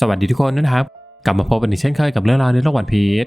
สวัสดีทุกคนนะครับ กลับมาพบกันอีกเช่นเคยกับเรื่องราวในโลกวันพีช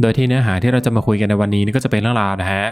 โดยที่เนื้อหาที่เราจะมาคุยกันในวันนี้นี่ก็จะเป็นเรื่องราวนะฮะ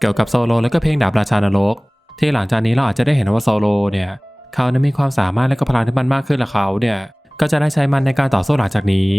เกี่ยวกับโซโลและก็เพลงดาบราชานรก ที่หลังจากนี้เราอาจจะได้เห็นว่าโซโลเนี่ยเขานั้นมีความสามารถและก็พลังที่มันมากขึ้นและเขาเนี่ยก็จะได้ใช้มันในการต่อสู้หลังจากนี้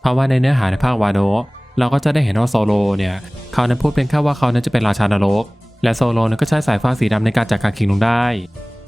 เพราะว่าในเนื้อหาในภาควาโนะเราก็จะได้เห็นว่าโซโลเนี่ยเขานั้นพูดเป็นแค่ว่าเขานั้นจะเป็นราชานรก และโซโลนั้นก็ใช้สายฟ้าสีดำในการจัดการคิงลงได้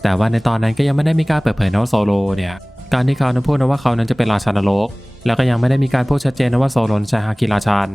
แต่ว่าในตอนนั้นก็ยังไม่ได้มีการเปิดเผยนะว่าโซโลเนี่ย การที่เขานั้นพูดนะว่าเขานั้นจะเป็นราชานรก แล้วก็ยังไม่ได้มีการพูดชัดเจนนะว่าโซลนั้นใช้ฮาคิราชัน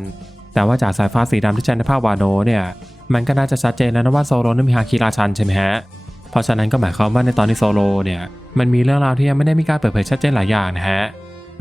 แต่ว่าจากสายฟ้าสีดำที่ใช้ในภาควาโนเนี่ยมันก็น่าจะชัดเจนแล้วนะว่าโซโลนั้นมีฮาคิราชันใช่ไหมฮะ เพราะฉะนั้นก็หมายความว่าในตอนที่โซโลเนี่ยมันมีเรื่องราวที่ยังไม่ได้มีการเปิดเผยชัดเจนหลายอย่างนะฮะ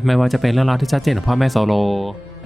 ไม่ว่าจะเป็นเรื่องราวที่ชัดเจนของพ่อแม่โซโล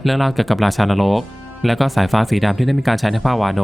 เรื่องราวเกี่ยวกับราชานรก แล้วก็สายฟ้าสีดำที่ได้มีการใช้ในภาควาโน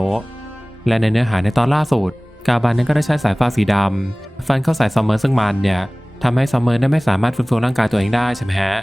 และในเนื้อหาในตอนล่าสุด กาบันนั้นก็ได้ใช้สายฟ้าสีดำฟันเข้าใส่ซัมเมอร์ซึ่งมันเนี่ย ทำให้ซัมเมอร์นั้ไม่สามารถฟื้นฟูร่างกายตัวเองได้ใช่ไหมฮะ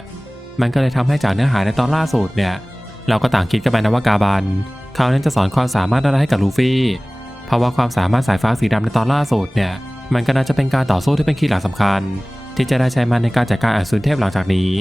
มันก็เลยทำให้จากเนื้อหาในตอนล่าสุดเนี่ย เราก็ต่างคิดกันไปนะว่ากาบันเขานั้นจะสอนความสามารถอะไรให้กับลูฟี่ เพราะว่าความสามารถสายฟ้าสีดำในตอนล่าสุดเนี่ย มันก็น่าจะเป็นการต่อสู้ที่เป็นคีย์หลักสำคัญ ที่จะได้ใช้มันในการจัดการอสูรเทพหลังจากนี้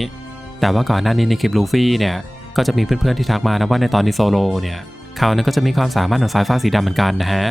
แต่ว่าก่อนหน้านี้ในคลิปลูฟี่เนี่ยก็จะมีเพื่อนๆที่ทักมานะว่าในตอนนี้โซโลเนี่ยเขานั้นก็จะมีความสามารถของสายฟ้าสีดำเหมือนกันนะฮะ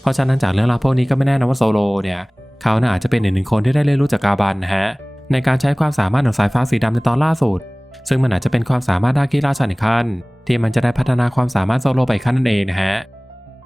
เพราะฉะนั้นจากเรื่องราวพวกนี้ก็ไม่แน่นะว่าโซโลเนี่ย เขาน่าอาจจะเป็นหนึ่งหนึ่งคนที่ได้เรียนรู้จากกาบันนะฮะในการใช้ความสามารถของสายฟ้าสีดำในตอนล่าสุด ซึ่งมันอาจจะเป็นความสามารถด้านกีฬาชันอีกขั้นที่มันจะได้พัฒนาความสามารถโซโลไปอีกขั้นนั่นเองนะฮะ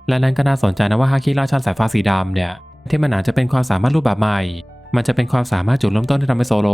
และนั่นก็น่าสนใจนะว่าฮาคิราชันสายฟ้าสีดำเนี่ยที่มันอาจจะเป็นความสามารถรูปแบบใหม่ มันจะเป็นความสามารถจุดเริ่มต้นที่ทำให้โซโล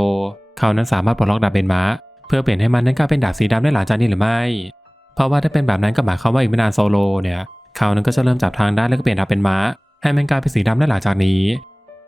เขานั้นสามารถปลดล็อกดาบเบนมะเพื่อเปลี่ยนให้มันนั้นกลายเป็นดาบสีดำได้หลังจากนี้หรือไม่ เพราะว่าถ้าเป็นแบบนั้นก็หมายความว่าอีกไม่นานโซโลเนี่ย เขานั้นก็จะเริ่มจับทางได้แล้วก็เปลี่ยนดาบเป็นมาให้มันกลายเป็นสีดำได้หลังจากนี้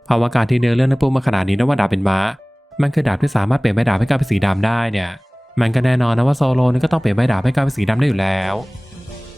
เพราะว่าการที่เนื้อเรื่องนั้นปูมาขนาดนี้นะว่าดาบเป็นม้า มันคือดาบที่สามารถเปลี่ยนใบดาบให้กลายเป็นสีดำได้เนี่ย มันก็แน่นอนนะว่าโซโลนี่ก็ต้องเปลี่ยนใบดาบให้กลายเป็นสีดำได้อยู่แล้ว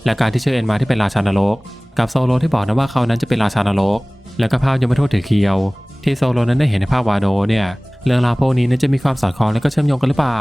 และการที่เชื่อเอ็นมาที่เป็นราชานรกกับโซโลที่บอกนะว่าเขานั้นจะเป็นราชานรก แล้วก็ภาพยมทูตถือเคียว ที่โซโลนั้นได้เห็นในภาพวาโดเนี่ยเรื่องราวพวกนี้นั้นจะมีความสอดคล้องและก็เชื่อมโยงกันหรือเปล่า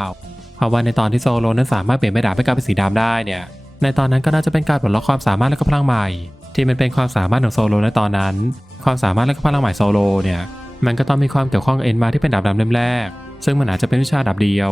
เพราะว่าในตอนที่โซโลนั้นสามารถเปลี่ยนใบดาบให้กลายเป็นสีดำได้เนี่ย ในตอนนั้นก็น่าจะเป็นการปลดล็อกความสามารถและก็พลังใหม่ ที่มันเป็นความสามารถของโซโลในตอนนั้น ความสามารถและก็พลังใหม่โซโลเนี่ยมันก็ต้องมีความเกี่ยวข้องกับเอ็นมาที่เป็นดาบดำเล่มแรก ซึ่งมันอาจจะเป็นวิชาดาบเดียว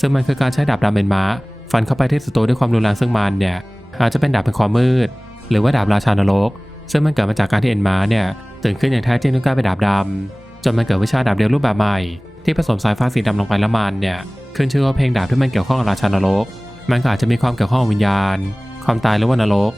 ซึ่งมันคือการใช้ดาบดำเป็นม้า ฟันเข้าไปที่ศัตรูด้วยความรุนแรงซึ่งมันเนี่ยอาจจะเป็นดาบเป็นความมืด หรือว่าดาบราชานรก ซึ่งมันเกิดมาจากการที่เอ็นมาเนี่ยตื่นขึ้นอย่างแท้จริงด้วยการเป็นดาบดำจนมันเกิดวิชาดาบเดียวรูปแบบใหม่ ที่ผสมสายฟ้าสีดำลงไปแล้วมันเนี่ยขึ้นชื่อว่าเพลงดาบที่มันเกี่ยวข้องกับราชานรก มันก็อาจจะมีความเกี่ยวข้องกับวิญญาณ ความตายหรือว่านรก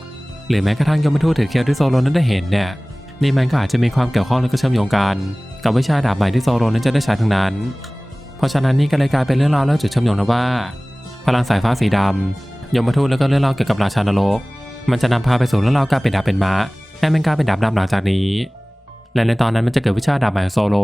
หรือแม้กระทั่งยมทูตถือเคียวที่โซโลนั้นได้เห็นเนี่ย นี่มันก็อาจจะมีความเกี่ยวข้องและก็เชื่อมโยงกัน กับวิชาดาบใหม่ที่โซโลนั้นจะได้ใช้ทั้งนั้น เพราะฉะนั้นนี่ก็เลยกลายเป็นเรื่องราวและจุดเชื่อมโยงนะว่า พลังสายฟ้าสีดำยมทูตแล้วก็เรื่องราวเกี่ยวกับราชานรก มันจะนำพาไปสู่เรื่องราวการเป็นดาบเป็นม้าให้มันกลายเป็นดาบดำหลังจากนี้ และในตอนนั้นมันจะเกิดวิชาดาบใหม่ของโซโล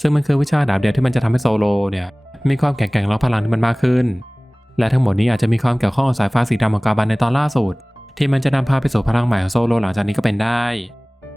ซึ่งมันคือวิชาดาบเดียวที่มันจะทำให้โซโลเนี่ยมีความแข็งแกร่งและพลังที่มันมากขึ้น และทั้งหมดนี้อาจจะมีความเกี่ยวข้องกับสายฟ้าสีดำของกาบันในตอนล่าสุด ที่มันจะนำพาไปสู่พลังใหม่ของโซโลหลังจากนี้ก็เป็นได้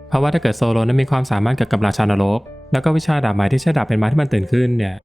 เพราะว่าถ้าเกิดโซโลนั้นมีความสามารถเกี่ยวกับราชานรก แล้วก็วิชาดาบใหม่ที่ใช้ดาบเป็นม้าที่มันตื่นขึ้นเนี่ย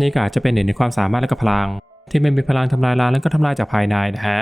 นี่ก็อาจจะเป็นหนึ่งในความสามารถและก็พลัง ที่มันมีพลังทำลายล้างและก็ทำลายจากภายในนะฮะ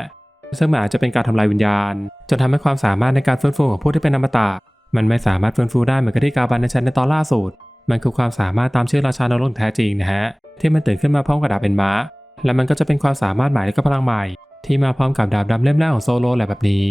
ซึ่งมันอาจจะเป็นการทำลายวิญญาณ จนทำให้ความสามารถในการฟื้นฟูของผู้ที่เป็นอมตะมันไม่สามารถฟื้นฟูได้เหมือนกับที่กาบันในชั้นในตอนล่าสุด มันคือความสามารถตามชื่อราชานรกแท้จริงนะฮะที่มันตื่นขึ้นมาพร้อมกับดาบเป็นม้า และมันก็จะเป็นความสามารถใหม่และก็พลังใหม่ ที่มาพร้อมกับดาบดำเล่มแรกของโซโลแหละแบบนี้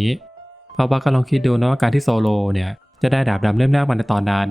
เพราะว่าก็ลองคิดดูนะว่าการที่โซโลเนี่ย จะได้ดาบดำเล่มแรกมาในตอนนั้น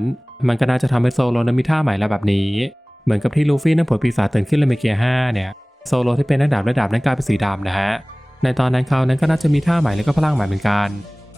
มันก็น่าจะทำให้โซโลนั้นมีท่าใหม่แล้วแบบนี้ เหมือนกับที่ลูฟี่นั้นผลปีศาจตื่นขึ้นเลเมเกีย5เนี่ย โซโลที่เป็นนักดาบและดาบนั้นกลายเป็นสีดำนะฮะ ในตอนนั้นเขานั้นก็น่าจะมีท่าใหม่และก็พลังใหม่เหมือนกัน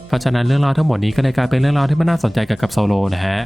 เพราะฉะนั้นเรื่องราวทั้งหมดนี้ก็เลยกลายเป็นเรื่องราวที่มันน่าสนใจเกี่ยวกับโซโลนะฮะ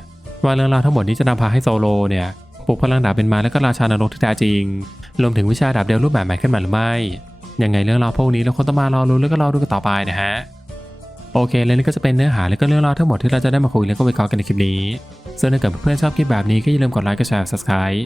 ว่าเรื่องราวทั้งหมดนี้จะนำพาให้โซโลเนี่ยปลุกพลังดาบเป็นมาและก็ราชานรกที่แท้จริง รวมถึงวิชาดาบเดียวรูปแบบใหม่ขึ้นมาหรือไม่ ยังไงเรื่องราวพวกนี้เราคงต้องมารอรู้แล้วก็รอดูกันต่อไปนะฮะ โอเคและนี่ก็จะเป็นเนื้อหาและก็เรื่องราวทั้งหมดที่เราจะได้มาคุยและก็วิเคราะห์กันในคลิปนี้ส่วนถ้าเกิดเพื่อนๆชอบคลิปแบบนี้ก็อย่าลืมกดไลค์กดแชร์ subscribe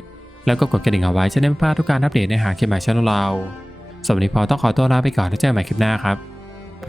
แล้วก็กดกระดิ่งเอาไว้จะได้ไม่พลาดทุกการอัปเดตในหาคลิปใหม่ช่องเราสำหรับนนี้พอต้องขอตัวลาไปก่อนแล้วเจอกันใหม่คลิปหน้าครับ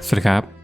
สวัสดีครับ